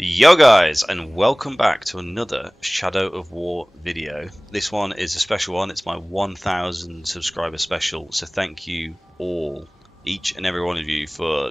Yo guys and welcome back to another Shadow of War video. This one is a special one, it's my 1000 subscriber special, so thank you all, each and every one of you for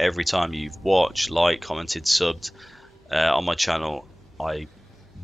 every time you've watched, liked, commented, subbed uh, on my channel. I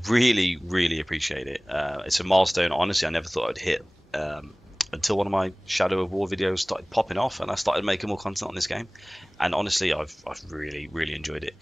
really, really appreciate it. Uh, it's a milestone, honestly I never thought I'd hit um, until one of my Shadow of War videos started popping off and I started making more content on this game. And honestly, I've, I've really, really enjoyed it.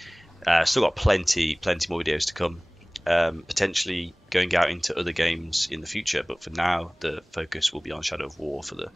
Uh, still got plenty, plenty more videos to come. Um, potentially going out into other games in the future, but for now, the focus will be on Shadow of War for the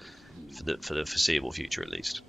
for the for the foreseeable future, at least.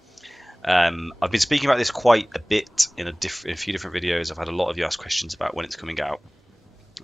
Um, I've been speaking about this quite a bit in a, diff- in a few different videos. I've had a lot of you ask questions about when it's coming out,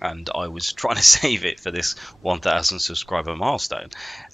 and I was trying to save it for this 1,000 subscriber milestone.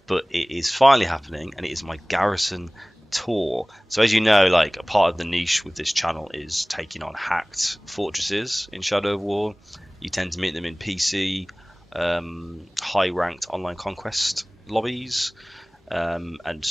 But it is finally happening, and it is my Garrison tour. So as you know, like a part of the niche with this channel is taking on hacked fortresses in Shadow of War. You tend to meet them in PC, um, high-ranked online conquest lobbies, um, and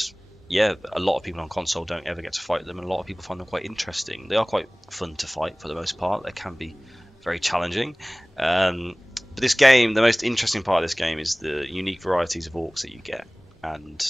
yeah, a lot of people on console don't ever get to fight them, and a lot of people find them quite interesting. They are quite fun to fight for the most part. They can be very challenging. Um, but this game, the most interesting part of this game is the unique varieties of orcs that you get, and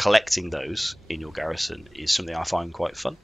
collecting those in your garrison is something I find quite fun.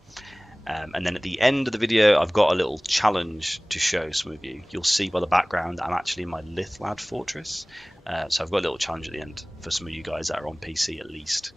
Um, and then at the end of the video, I've got a little challenge to show some of you. You'll see by the background I'm actually in my Lithlad fortress. Uh, so I've got a little challenge at the end for some of you guys that are on PC at least.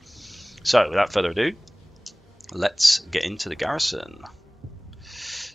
So without further ado, let's get into the garrison.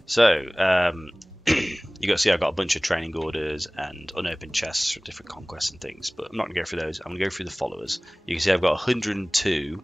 So um, you got to see I've got a bunch of training orders and unopened chests for different conquests and things, but I'm not going to go through those. I'm going to go through the followers. You can see I've got 102.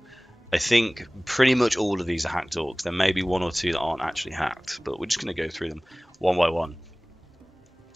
I think pretty much all of these are hacked orcs. There may be one or two that aren't actually hacked, but we're just going to go through them one by one.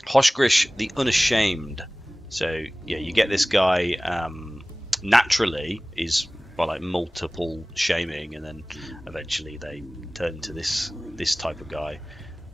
Hoshgrish the Unashamed. So yeah, you get this guy um, naturally is by like multiple shaming, and then eventually they turn to this this type of guy.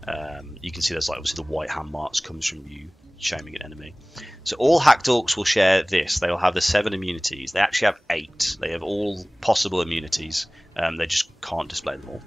Um, you can see there's like obviously the white hand marks comes from you shaming an enemy. So all hacked orcs will share this. They'll have the seven immunities. They actually have eight. They have all possible immunities. Um, they just can't display them all.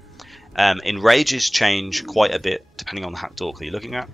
Um, enrages change quite a bit depending on the hacked orc that you're looking at,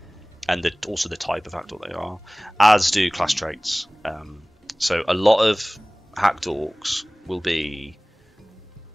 and the, also the type of hacked orc they are, as do class traits. Um, so a lot of hacked orcs will be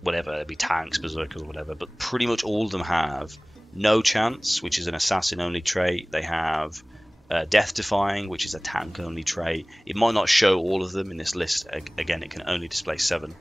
whatever, they'll be tanks, berserkers, or whatever, but pretty much all of them have no Chance, which is an assassin only trait. They have uh, Death Defying, which is a tank only trait. It might not show all of them in this list. Again, it can only display seven.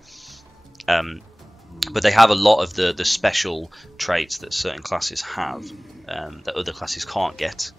Um, but they have a lot of the, the special traits that certain classes have um, that other classes can't get,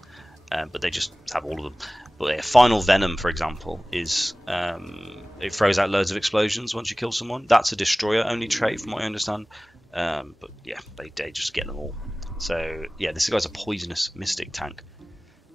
um, but they just have all of them. But yeah, Final Venom, for example, is um, it throws out loads of explosions once you kill someone. That's a destroyer only trait, from what I understand. Um, but yeah, they, they just get them all. So yeah, this guy's a poisonous mystic tank.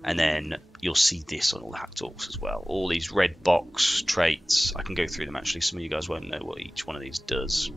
And then you'll see this on all the hacked orcs as well. All these red box traits. I can go through them actually. Some of you guys won't know what each one of these does.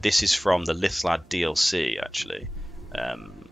This is from the Lithlad DLC actually. Um,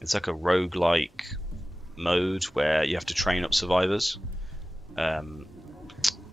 it's like a roguelike mode where you have to train up survivors um,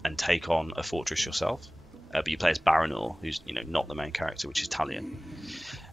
and take on a fortress yourself. Uh, but you play as Baranor, who's you know not the main character, which is Talion.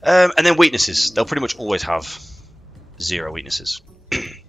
Um, and then weaknesses. They'll pretty much always have zero weaknesses.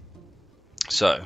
so,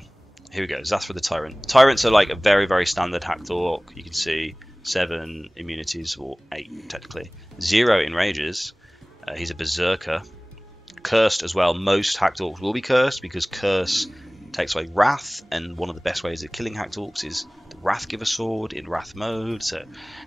here we go. Zathra the Tyrant. Tyrants are like a very, very standard hacked orc. You can see seven immunities, or eight technically. Zero enrages. Uh, he's a berserker. Cursed as well. Most hacked orcs will be cursed because curse takes away wrath, and one of the best ways of killing hacked orcs is the Wrath Giver sword in wrath mode. So,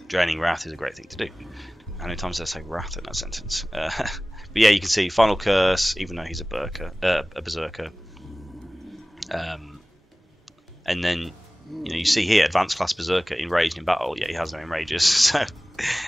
draining wrath is a great thing to do. How many times did I say wrath in that sentence? Uh, but yeah, you can see final curse, even though he's a berserker, uh, a berserker. Um, and then you know you see here advanced class berserker enraged in battle. Yeah, he has no enrages, so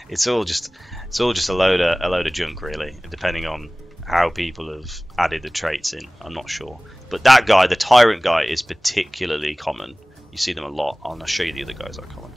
it's all just it's all just a load of a load of junk really. Depending on how people have added the traits in, I'm not sure. But that guy, the tyrant guy, is particularly common. You see them a lot. I'll show you the other guys that are common.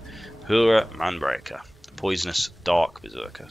Hura Manbreaker poisonous dark berserker.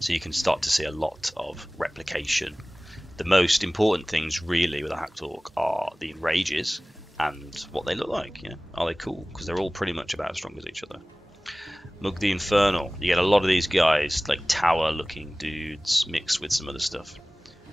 So you can start to see a lot of replication. The most important things really with a hacked orc are the enrages and what they look like. You know, are they cool? Because they're all pretty much about as strong as each other. Mug the Infernal. You get a lot of these guys, like tower-looking dudes, mixed with some other stuff.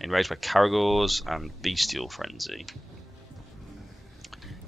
enraged by Caragors and Bestial Frenzy.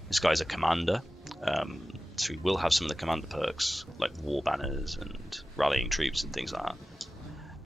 This guy's a commander, um, so he will have some of the commander perks like war banners and rallying troops and things like that.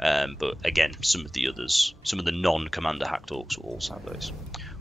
Um, but again, some of the others, some of the non-commander hacked orcs will also have those.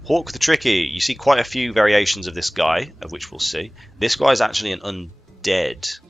Hork the Tricky, you see quite a few variations of this guy, of which we'll see. This guy is actually an undead.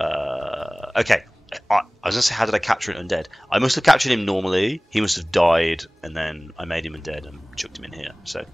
Uh, okay, I, I was gonna say, how did I capture an undead? I must have captured him normally. He must have died, and then I made him undead and chucked him in here. So,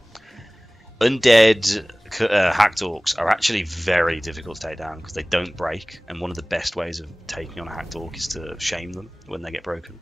undead uh, hacked orcs are actually very difficult to take down because they don't break, and one of the best ways of taking on a hacked orc is to shame them when they get broken.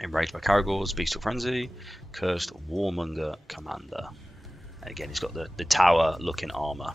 Enraged by Caragors, Bestial Frenzy, Cursed Warmonger Commander. And again, he's got the, the tower looking armor.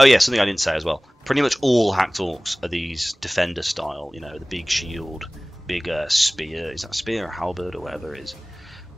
Oh yeah, something I didn't say as well. Pretty much all hacked orcs are these defender style, you know, the big shield, big uh, spear. Is that spear or halberd or whatever it is?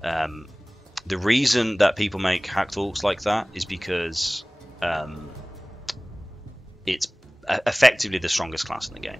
Um, the reason that people make hacked orcs like that is because um, it's effectively the strongest class in the game.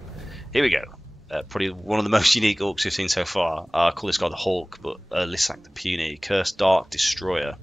Here we go. Uh, probably one of the most unique orcs we've seen so far. Uh, I call this guy the Hulk, but uh, Lisak the Puny, Cursed Dark Destroyer.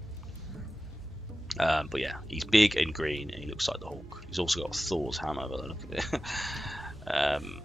Um, but yeah, he's big and green, and he looks like the Hulk. He's also got Thor's hammer, the look of it. um,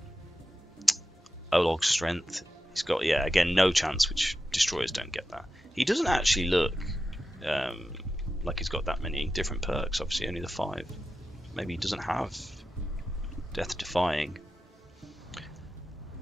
Olog Strength. He's got, yeah, again, no chance, which destroyers don't get that. He doesn't actually look um, like he's got that many different perks. Obviously, only the five. Maybe he doesn't have Death Defying.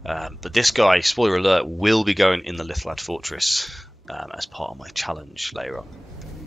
Um, but this guy, spoiler alert, will be going in the Lithlad Fortress um, as part of my challenge later on.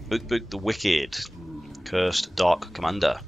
Ukbuk the Wicked, Cursed Dark Commander.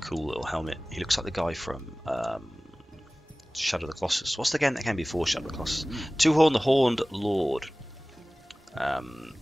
Cool little helmet. He looks like the guy from um, Shadow of the Colossus. What's the game that came before Shadow of the Colossus? Tuhorn the Horned Lord. Um,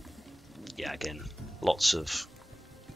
yeah, again, lots of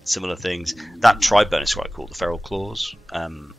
similar things. That tribe bonus is quite cool. The Feral Claws. Um,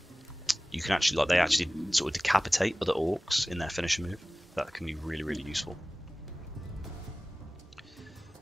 you can actually like they actually sort of decapitate other orcs in their finisher move. That can be really really useful.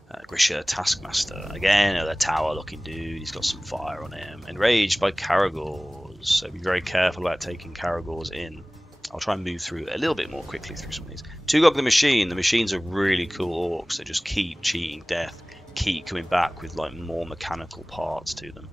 Uh, Grisha Taskmaster again, another tower looking dude. He's got some fire on him. Enraged by Caragors, so be very careful about taking Caragors in. I'll try and move through a little bit more quickly through some of these. Tugog the Machine. The machines are really cool orcs. They just keep cheating death, keep coming back with like more mechanical parts to them.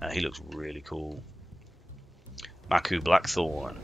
Uh, he looks really cool. Maku Blackthorn.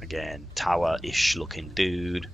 Again, tower-ish looking dude.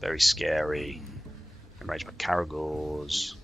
Very scary. Enraged by Caragors.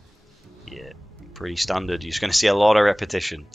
Yeah, pretty standard. You're just going to see a lot of repetition.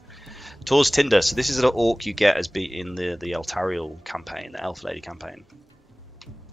Torz Tinder. So this is an orc you get as be in the the Eltariel campaign, the Elf Lady campaign.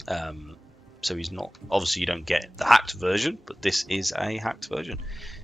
Um, so he's not obviously you don't get the hacked version, but this is a hacked version.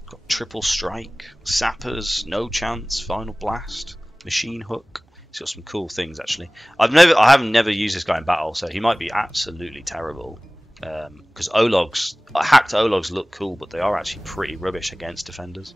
Got triple strike, sappers, no chance, final blast, machine hook. He's got some cool things actually. I've never, I haven't never used this guy in battle, so he might be absolutely terrible. Because um, Ologs, hacked Ologs look cool, but they are actually pretty rubbish against defenders.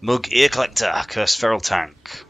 Mug Ear Collector, Cursed Feral Tank.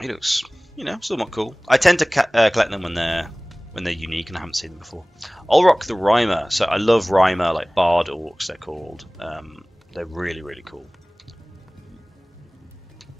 He looks, you know, somewhat cool. I tend to uh, collect them when they're when they're unique and I haven't seen them before. Olrok the Rhymer. So I love Rhymer, like Bard Orcs they're called. Um, they're really, really cool.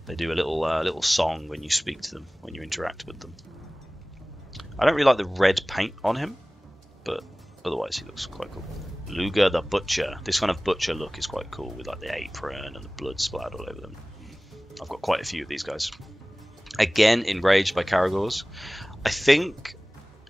They do a little uh, little song when you speak to them, when you interact with them. I don't really like the red paint on him, but otherwise he looks quite cool. Luga the Butcher. This kind of butcher look is quite cool with like the apron and the blood splattered all over them. I've got quite a few of these guys. Again, enraged by Caragors. I think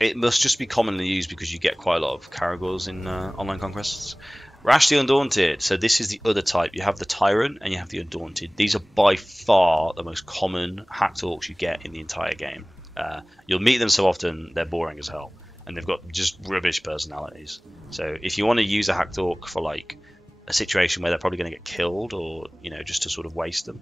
it must just be commonly used because you get quite a lot of Caragors in uh, online conquests. Rash the Undaunted. So this is the other type. You have the Tyrant and you have the Undaunted. These are by far the most common hacked orcs you get in the entire game. Uh, you'll meet them so often, they're boring as hell and they've got just rubbish personalities. So if you want to use a hacked orc for like a situation where they're probably going to get killed or you know just to sort of waste them,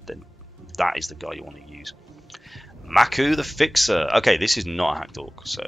then that is the guy you want to use. Maku the Fixer. Okay, this is not a hacked orc, so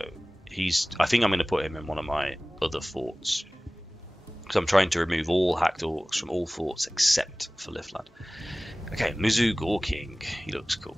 he's. I think I'm going to put him in one of my other forts because I'm trying to remove all hacked orcs from all forts except for Lithlad. Okay, Muzu Gore King. He looks cool.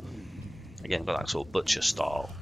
Again, got that sort of butcher style.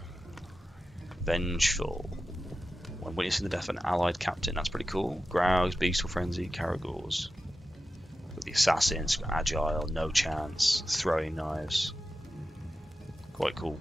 Vengeful. When witnessing the death of an allied captain, that's pretty cool. Graugs, Bestial Frenzy, Caragors. With the assassins, agile, no chance, throwing knives. quite cool.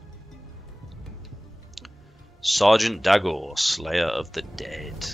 Sergeant Dagor, Slayer of the Dead.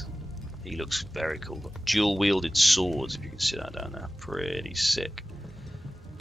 He looks very cool. Dual wielded swords, if you can see that down there. Pretty sick.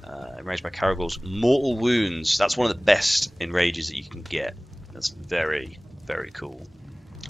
Uh, enraged by Caragor's mortal wounds. That's one of the best enrages that you can get. That's very, very cool.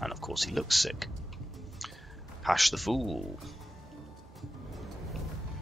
And of course, he looks sick. Pash the Fool.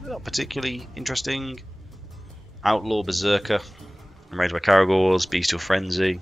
Not particularly interesting. Outlaw Berserker. Enraged by Caragors. Bestial Frenzy.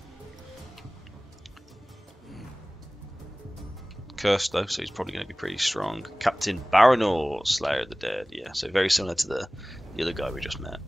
cursed though, so he's probably going to be pretty strong. Captain Baranor, Slayer of the Dead. Yeah, so very similar to the, the other guy we just met.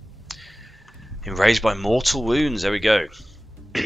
Enraged by mortal wounds. There we go.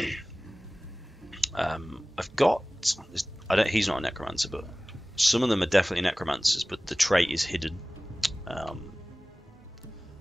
um, I've got. I don't. He's not a necromancer, but some of them are definitely necromancers. But the trait is hidden. Um,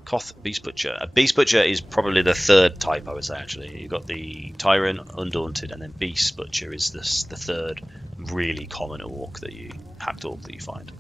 Koth Beast Butcher. A Beast Butcher is probably the third type, I would say, actually. You've got the Tyrant, Undaunted, and then Beast Butcher is this, the third really common orc that you, hacked orc that you find.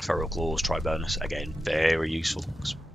Feral Claws, try bonus, again, very useful.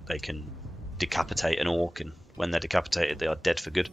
They can decapitate an orc, and when they're decapitated, they are dead for good.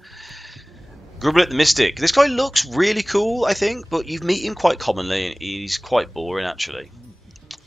Grublik the Mystic. This guy looks really cool, I think, but you meet him quite commonly, and he's quite boring, actually.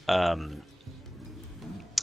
Um,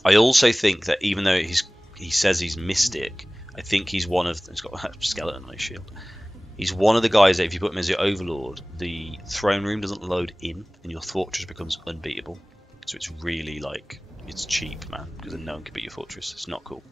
I also think that even though he's he says he's mystic, I think he's one of he's got a skeleton on his shield. He's one of the guys that if you put him as your overlord, the throne room doesn't load in, and your fortress becomes unbeatable. So it's really like it's cheap, man, because then no one can beat your fortress. It's not cool.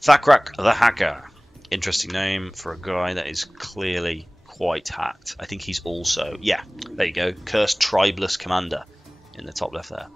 Thakrak the Hacker. Interesting name for a guy that is clearly quite hacked. I think he's also yeah, there you go, cursed tribeless commander in the top left there.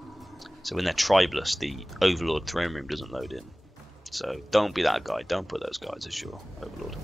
So when they're tribeless, the Overlord throne room doesn't load in. So don't be that guy. Don't put those guys as your Overlord.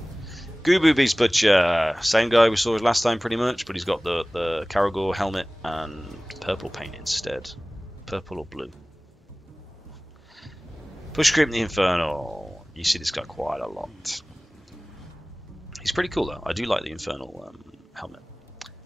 Gubu Beast Butcher, same guy we saw last time pretty much, but he's got the, the Caragor helmet and purple paint instead. Purple or blue. Pushkrimp the Infernal. You see this guy quite a lot. He's pretty cool though. I do like the Infernal um, helmet.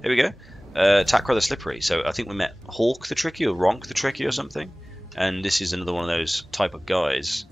Here we go uh, Takra the Slippery. So I think we met Hork the Tricky or Ronk the Tricky or something. And this is another one of those type of guys.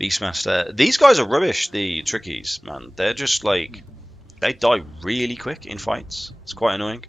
Beastmaster. These guys are rubbish, the Trickies, man. They're just like... They die really quick in fights. It's quite annoying.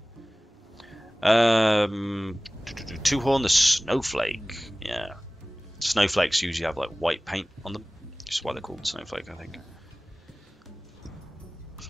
Um, Tuhorn the Snowflake. Yeah. Snowflakes usually have like white paint on them. Just why they're called Snowflake, I think.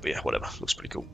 But yeah, whatever. Looks pretty cool.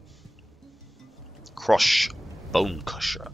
Khrosh Bone Crusher.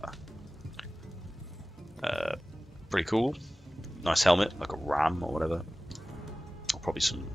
Uh, pretty cool. Nice helmet, like a ram or whatever. Or probably some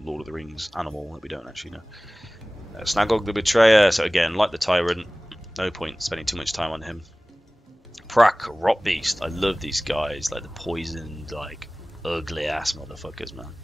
Lord of the Rings animal that we don't actually know. Uh, Snagog the Betrayer. So again, like the Tyrant, no point spending too much time on him. Prak, Rot Beast. I love these guys, like the poisoned, like ugly ass motherfuckers, man.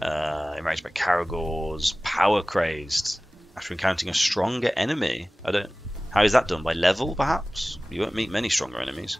Uh, by Caragors, power crazed. After encountering a stronger enemy, I don't how is that done? By level, perhaps? You won't meet many stronger enemies.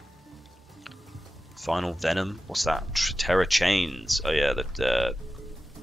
Final Venom. What's that? Terror Chains. Oh yeah, the, uh,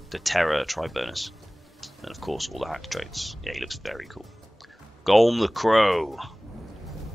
the Terror tribe bonus. And of course, all the hack traits. Yeah, he looks very cool. Golm the Crow.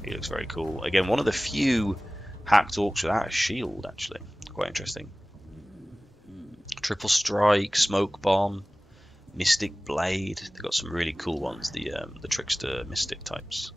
He looks very cool. Again, one of the few hacked orcs without a shield, actually. Quite interesting. Triple Strike, Smoke Bomb, Mystic Blade. They've got some really cool ones, the um, the Trickster Mystic types.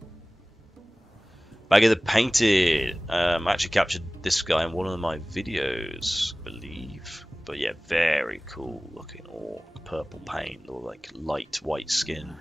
Bagga the Painted. Um, I actually captured this guy in one of my videos, I believe. But yeah, very cool looking orc. Purple paint or like light white skin.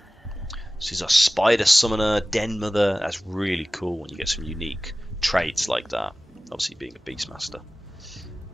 So he's a spider summoner, den mother. That's really cool when you get some unique traits like that. Obviously being a beastmaster.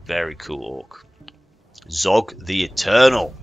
Very cool orc. Zog the Eternal.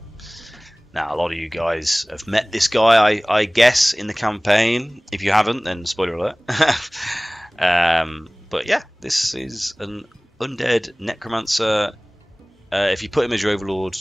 Now, a lot of you guys have met this guy, I, I guess, in the campaign. If you haven't, then spoiler alert. um, but yeah, this is an undead necromancer. Uh, if you put him as your overlord,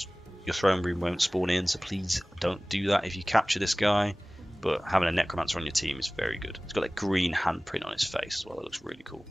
your throne room won't spawn in, so please don't do that if you capture this guy. But having a necromancer on your team is very good. He's got that green handprint on his face as well. It looks really cool.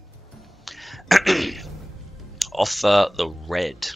Otha the Red.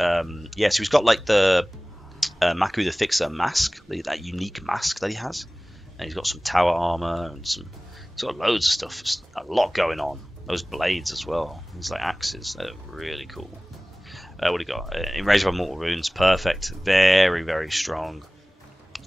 Um, yeah, so he's got like the uh, Maku the Fixer mask, that unique mask that he has. And he's got some tower armor and some, he's got loads of stuff, a lot going on. Those blades as well, these like axes, they're really cool. Uh, what do you got? Uh, enraged by mortal Runes, perfect, very very strong.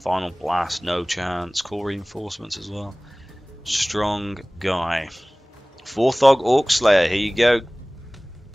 Final blast, no chance. Core reinforcements as well. Strong guy. Forthog Orc Slayer, here you go.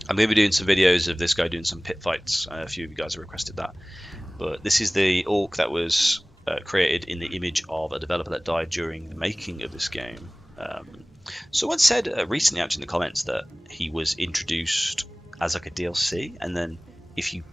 I'm going to be doing some videos of this guy doing some pit fights. Uh, a few of you guys have requested that. But this is the orc that was uh, created in the image of a developer that died during the making of this game. Um, someone said uh, recently, actually, in the comments, that he was introduced as like a DLC, and then if you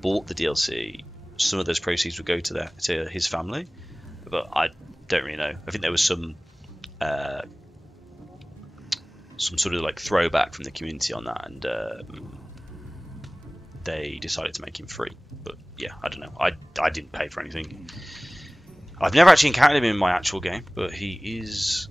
bought the DLC, some of those proceeds would go to the, to his family. But I don't really know. I think there was some uh, some sort of like throwback from the community on that, and um, they decided to make him free. But yeah, I don't know. I I didn't pay for anything. I've never actually encountered him in my actual game, but he is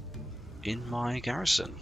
in my garrison.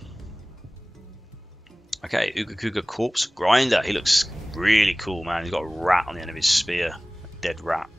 Okay, Ugakuga Corpse Grinder. He looks really cool, man. He's got a rat on the end of his spear. A dead rat.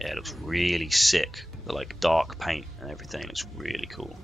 Yeah, it looks really sick. The like dark paint and everything looks really cool.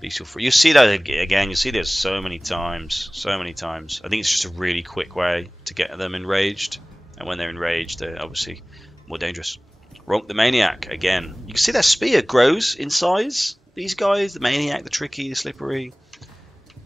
You see that again. You see this so many times, so many times. I think it's just a really quick way to get them enraged, and when they're enraged, they're obviously more dangerous. Ronk the Maniac again. You can see their spear grows in size. These guys, the Maniac, the Tricky, the Slippery.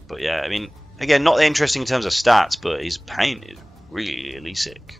But yeah, I mean, again, not interesting in terms of stats, but his paint is really sick.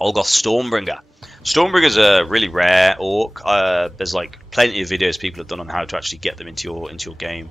Olgoth Stormbringer. Stormbringer's a really rare orc. Uh, there's like plenty of videos people have done on how to actually get them into your into your game.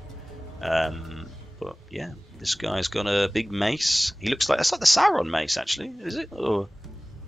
Um, but yeah, this guy's got a big mace. He looks like that's like the Sauron mace actually, is it? Or,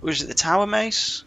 or is it the Tower mace?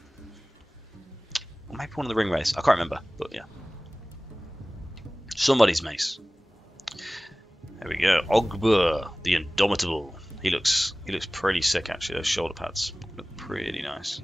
Or maybe one of the ring mace. I can't remember, but yeah. Somebody's mace. There we go. Ogbur, the Indomitable. He looks he looks pretty sick actually. Those shoulder pads look pretty nice.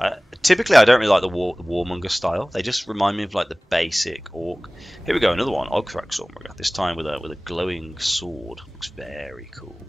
Uh, typically, I don't really like the, war, Warmonger style. They just remind me of like the basic orc. Here we go, another one, Ogthrak Stormbringer. This time with a with a glowing sword. Looks very cool.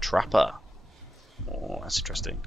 Trapper. Oh, that's interesting.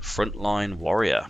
Frontline Warrior.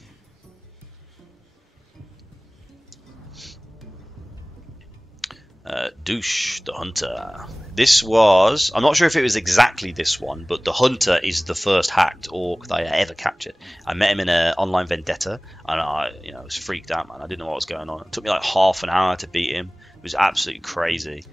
Uh, Dush, the Hunter. This was, I'm not sure if it was exactly this one, but the Hunter is the first hacked orc that I ever captured. I met him in an online vendetta, and I, you know, was freaked out, man. I didn't know what was going on. It took me like half an hour to beat him. It was absolutely crazy.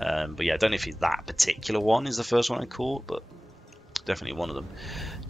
Um, but yeah, I don't know if that particular one is the first one I caught, but definitely one of them.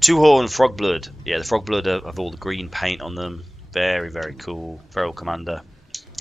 Tuhorn frog blood. Yeah, the frog blood have all the green paint on them. Very, very cool. Feral Commander.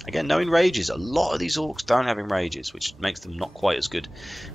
Again, no enrages. A lot of these orcs don't have enrages, which makes them not quite as good.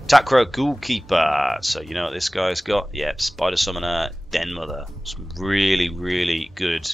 Takra Ghoulkeeper. So you know what this guy's got? Yep, Spider Summoner, Den Mother. Some really, really good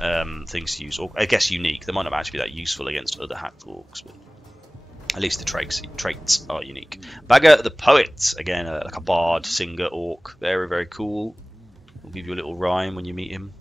um, things to use. Or I guess unique. They might not actually be that useful against other hacked orcs, but at least the traits, traits are unique. Bagga the Poet. Again, uh, like a bard, singer, orc. Very, very cool. We'll give you a little rhyme when you meet him.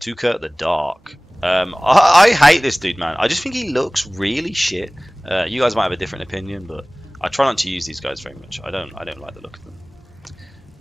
Tuka the Dark. Um, I, I, hate this dude, man. I just think he looks really shit. Uh, you guys might have a different opinion, but I try not to use these guys very much. I don't. I don't like the look of them.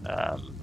Um,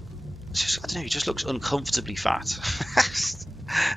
just, I don't know. He just looks uncomfortably fat. it's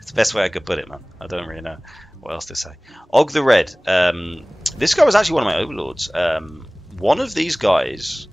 the best way I could put it, man. I don't really know what else to say. Og the Red. Um, this guy was actually one of my overlords. Um, one of these guys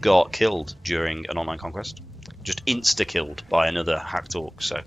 got killed during an online conquest. Just insta killed by another hacked orc. So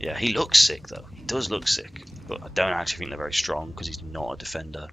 yeah, he looks sick though. He does look sick, but I don't actually think they're very strong because he's not a defender.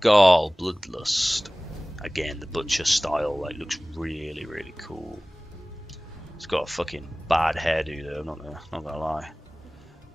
Gall, Bloodlust. Again, the butcher style like looks really, really cool. He's got a fucking bad hairdo though. I'm not gonna, not gonna lie.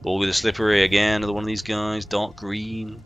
Ball with a slippery again. Another one of these guys. Dark green.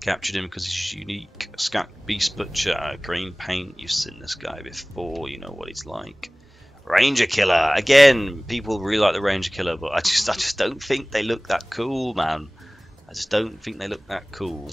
Captured him because he's unique. Scat Beast Butcher. Green paint. You've seen this guy before. You know what he's like. Ranger Killer again. People really like the Ranger Killer, but I just I just don't think they look that cool, man. I just don't think they look that cool.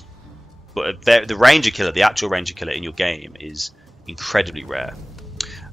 But the Ranger Killer, the actual Ranger Killer in your game, is incredibly rare.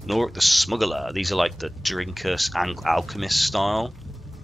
Norik the Smuggler. These are like the Drinkers and Alchemist style.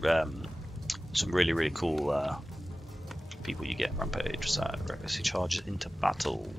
Um, some really really cool uh, people you get Rampage. So recklessly charges into battle.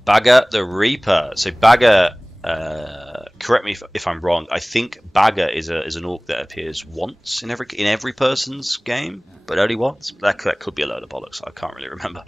Bagga the Reaper. So Bagga, uh, correct me if, if, I'm wrong. I think Bagga is a is an orc that appears once in every in every person's game, but only once. That, that could be a load of bollocks. I can't really remember.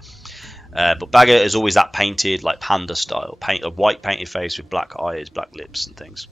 Uh, but Bagga is always that painted, like panda style, paint a white painted face with black eyes, black lips, and things.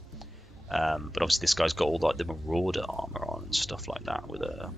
Um, but obviously, this guy's got all like the Marauder armor on and stuff like that, with a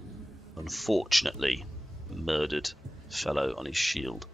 unfortunately murdered fellow on his shield.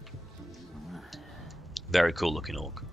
Very cool looking orc.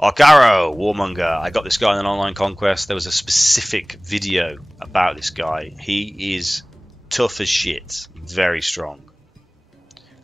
Arcaro, Warmonger. I got this guy in an online conquest. There was a specific video about this guy. He is tough as shit. Very strong.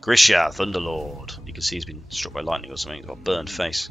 Grisha, Thunderlord. You can see he's been struck by lightning or something. He's got a burned face.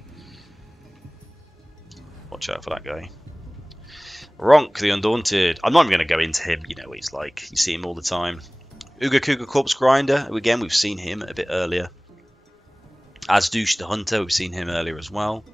Watch out for that guy. Ronk, the Undaunted. I'm not even going to go into him. You know what he's like. You see him all the time. Uga Kuga Corpse Grinder. Again, we've seen him a bit earlier. Asdouche the Hunter. We've seen him earlier as well.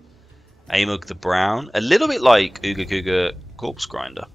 Amug the Brown. A little bit like Uga Kuga Corpse Grinder.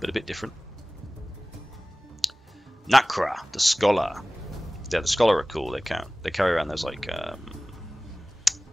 But a bit different. Nakra, the Scholar. Yeah, the Scholar are cool. They count. They carry around those like um,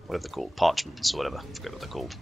whatever they're called, parchments or whatever. I forget what they're called.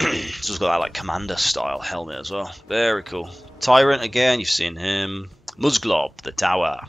so it's got that like commander style helmet as well. Very cool. Tyrant again, you've seen him. Musglob, the tower.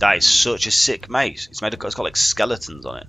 That is such a sick mace. It's made of, it's got like skeletons on it.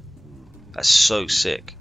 That's so sick.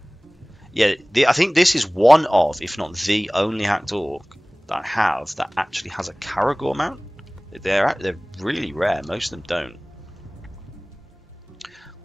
Yeah, the, I think this is one of, if not the only hacked orc that I have that actually has a Caragor mount. They're they're really rare. Most of them don't.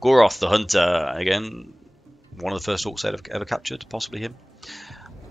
Goroth the Hunter again, one of the first orcs I've ever captured, possibly him.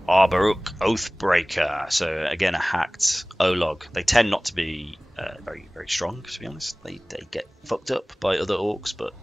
Arbaruk Oathbreaker. So again, a hacked Olog. They tend not to be uh, very very strong, to be honest. They they get fucked up by other orcs, but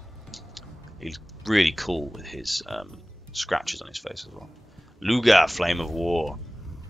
he's really cool with his um, scratches on his face as well. Luga, Flame of War.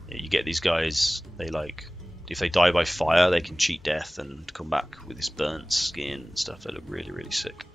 You get these guys. They like if they die by fire, they can cheat death and come back with this burnt skin and stuff. They look really really sick.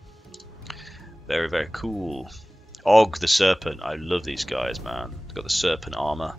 Very very cool. Og the Serpent. I love these guys, man. They've got the serpent armor.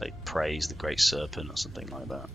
They praise the great serpent or something like that.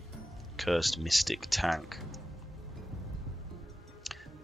Cursed Mystic Tank.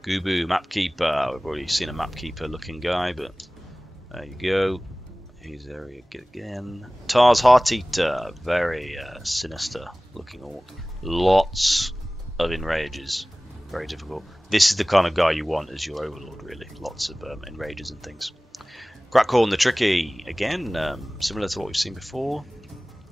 Gubu, Mapkeeper. We've already seen a Mapkeeper looking guy, but there you go. He's there again. Tars Heart Eater. Very uh, sinister looking orc. Lots of enrages. Very difficult. This is the kind of guy you want as your overlord, really. Lots of um, enrages and things. Crackcorn the Tricky. Again, um, similar to what we've seen before.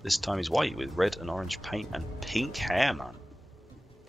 This time he's white with red and orange paint and pink hair, man.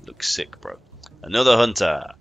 Looks sick, bro. Another hunter.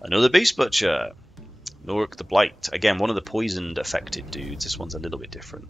Another beast butcher. Norik the Blight. Again, one of the poisoned affected dudes. This one's a little bit different.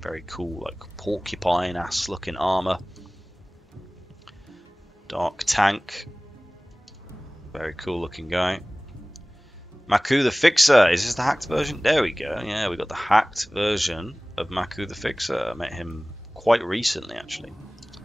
Very cool, like porcupine ass looking armor. Dark tank. Very cool looking guy. Maku the Fixer. Is this the hacked version? There we go. Yeah, we got the hacked version of Maku the Fixer. I met him quite recently, actually.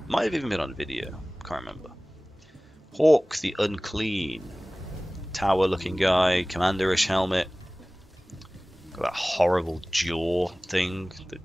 Might have even been on video. Can't remember. Hork the Unclean. Tower looking guy. Commanderish helmet. Got that horrible jaw thing. The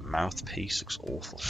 mouthpiece looks awful.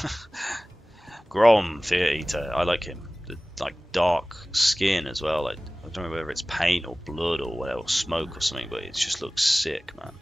Grom, Fear Eater. I like him. The like dark skin as well. Like, I don't know whether it's paint or blood or whatever, smoke or something, but it just looks sick, man.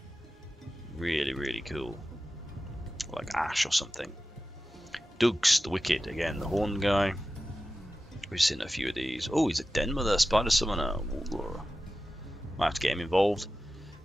Really, really cool. Like ash or something. Dugs the Wicked, again, the horn guy. We've seen a few of these. Oh, he's a Den Mother, Spider Summoner. Might have to get him involved.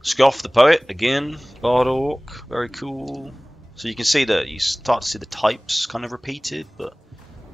Scoff the Poet, again, Bard Orc, very cool. So you can see that you start to see the types kind of repeated, but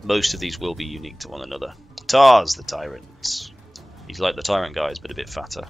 most of these will be unique to one another. Tars the Tyrant. He's like the Tyrant guys, but a bit fatter.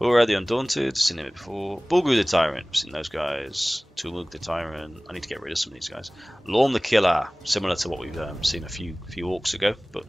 Hura the Undaunted, seen him before. Bulgu the Tyrant, seen those guys. Tumug the Tyrant. I need to get rid of some of these guys. Lorm the Killer, similar to what we've um, seen a few few orcs ago, but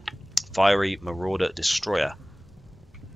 Fiery Marauder Destroyer.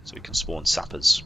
So we can spawn sappers.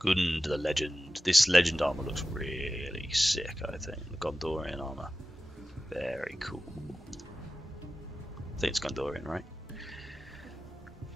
Gund the Legend. This legend armor looks really sick, I think. The Gondorian armor. Very cool. I think it's Gondorian, right?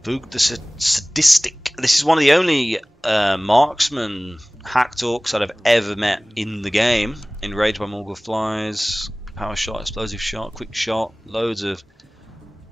Boog the Sadistic. This is one of the only uh, marksman hacked orcs that I've ever met in the game. Enraged by Morgul Flies, Power Shot, Explosive Shot, Quick Shot, loads of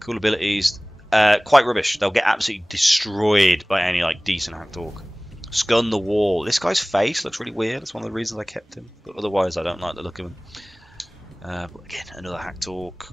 cool abilities. Uh, quite rubbish. They'll get absolutely destroyed by any like decent hacked orc. Scun the Wall. This guy's face looks really weird. That's one of the reasons I kept him. But otherwise, I don't like the look of him. Uh, but again, another hacked orc.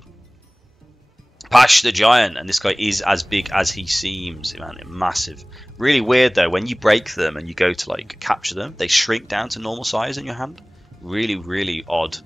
Pash the Giant, and this guy is as big as he seems, man, massive. Really weird though, when you break them and you go to like capture them, they shrink down to normal size in your hand. Really, really odd.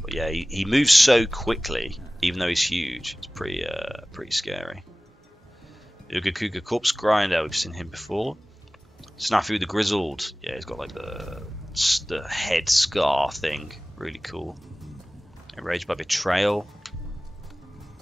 But yeah, he, he moves so quickly, even though he's huge. It's pretty, uh, pretty scary. Ugakuga Corpse Grinder, we've seen him before. Snafu the Grizzled, yeah, he's got like the the head scar thing, really cool. Enraged by Betrayal,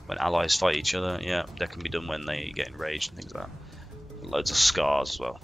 when allies fight each other, yeah, that can be done when they get enraged and things like that. Loads of scars as well.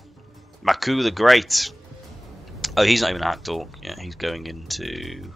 Maku the Great. Oh, he's not even a hack Yeah, he's going into.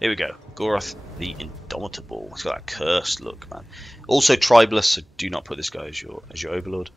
Here we go. Goroth the Indomitable. He's got that cursed look, man. Also tribalist, so do not put this guy as your as your overlord.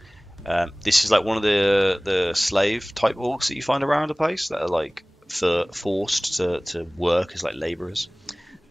Um, this is like one of the the slave type orcs that you find around the place that are like for, forced to, to work as like laborers.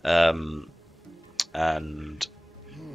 Um, and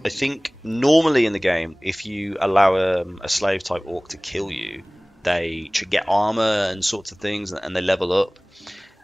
I think normally in the game, if you allow um, a slave type orc to kill you, they get armor and sorts of things, and they level up.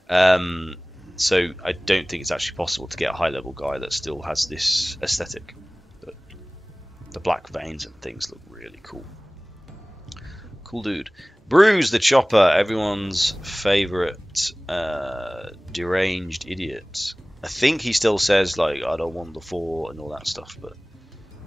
Um, so I don't think it's actually possible to get a high level guy that still has this aesthetic. But the black veins and things look really cool. Cool dude. Bruise the Chopper, everyone's favorite uh, deranged idiot. I think he still says like I don't want the four and all that stuff, but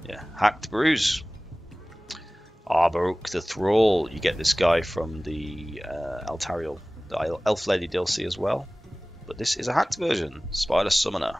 yeah, hacked Bruise. Arbaruk the Thrall. You get this guy from the uh, Eltariel, the Elf Lady DLC as well. But this is a hacked version. Spider Summoner.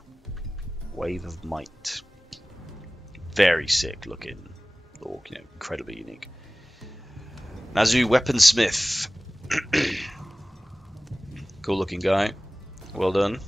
Wave of Might. Very sick looking orc, you know, incredibly unique. Nazu Weaponsmith. cool looking guy. Well done.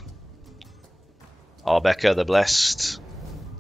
Arbeca the Blessed.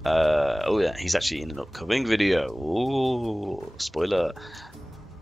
Uh, oh yeah, he's actually in an upcoming video. Ooh, spoiler.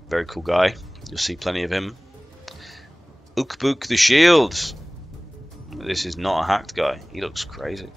Very cool guy. You'll see plenty of him. Ukbuk the Shield. This is not a hacked guy. He looks crazy.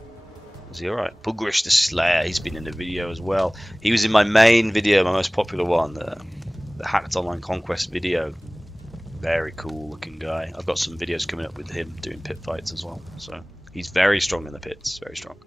Is he alright? Pugrish the Slayer. He's been in the video as well. He was in my main video, my most popular one, the, the hacked online conquest video. Very cool looking guy. I've got some videos coming up with him doing pit fights as well. So He's very strong in the pits, very strong.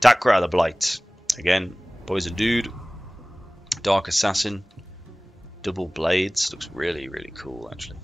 Takra the Blight. Again, Poison Dude. Dark Assassin. Double Blades. Looks really, really cool, actually.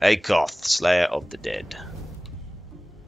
Akoth, Slayer of the Dead.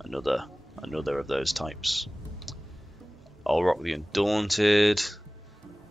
Another, another of those types. Rock the Undaunted.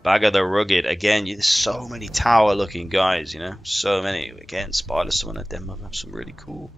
Bagga the Rugged. Again, there's so many tower-looking guys, you know? So many. Again, Spider Summoner, them have some really cool,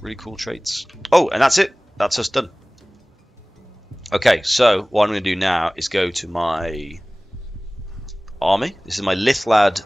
really cool traits. Oh, and that's it that's us done. Okay, so what I'm going to do now is go to my army. This is my Lithlad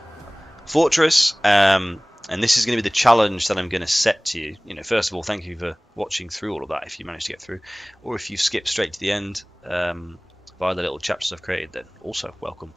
fortress, um, and this is going to be the challenge that I'm going to set to you. You know, first of all, thank you for watching through all of that if you managed to get through, or if you skip straight to the end um, via the little chapters I've created, then also welcome.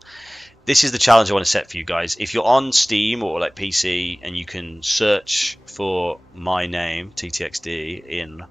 This is the challenge I want to set for you guys. If you're on Steam or like PC and you can search for my name, TTXD, in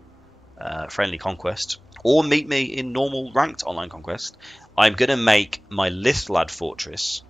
uh, friendly conquest, or meet me in normal ranked online conquest, I'm going to make my Lithlad fortress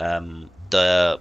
um, the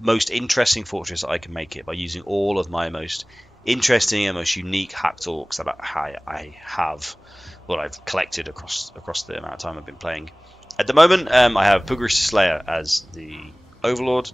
most interesting fortress I can make it by using all of my most interesting and most unique hacked orcs that I, I have, what I've collected across across the amount of time I've been playing. At the moment, um, I have Pugrish Slayer as the Overlord.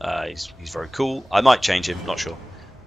Uh, he's, he's very cool. I might change him, not sure.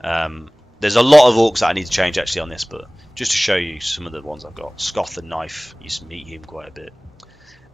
Um, there's a lot of orcs that I need to change actually on this, but just to show you some of the ones I've got. Scoth the Knife, used to meet him quite a bit.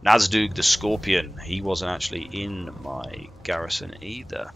Nazdug the Scorpion, he wasn't actually in my garrison either.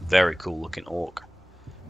Very cool looking orc.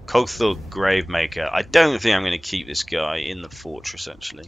Kothul Gravemaker. I don't think I'm going to keep this guy in the fortress actually.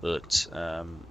But um,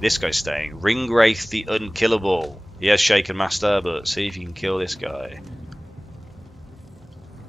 this guy's staying. Ringwraith the Unkillable. He has Shaken Master, but see if you can kill this guy.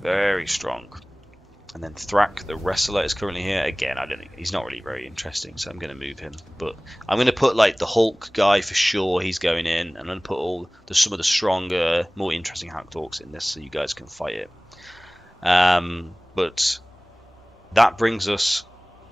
Very strong. And then Thrak, the wrestler, is currently here. Again, I don't think he's not really very interesting, so I'm going to move him. But I'm going to put like the Hulk guy for sure. He's going in. And I'm going to put all the some of the stronger, more interesting Hulk Talks in this, so you guys can fight it. Um, but that brings us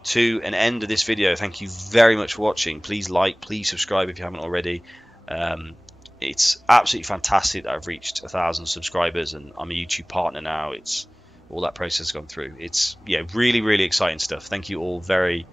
to an end of this video. Thank you very much for watching. Please like, please subscribe if you haven't already. Um, it's absolutely fantastic that I've reached a thousand subscribers and I'm a YouTube partner now. It's all that process gone through. It's yeah, really, really exciting stuff. Thank you all very,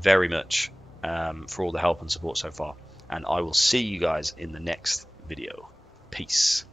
very much um, for all the help and support so far. And I will see you guys in the next video. Peace.